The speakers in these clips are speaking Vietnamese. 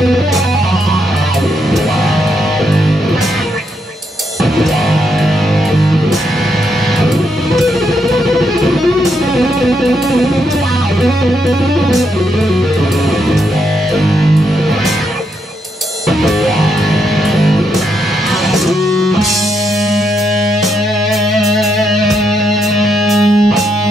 Wow.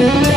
Yeah.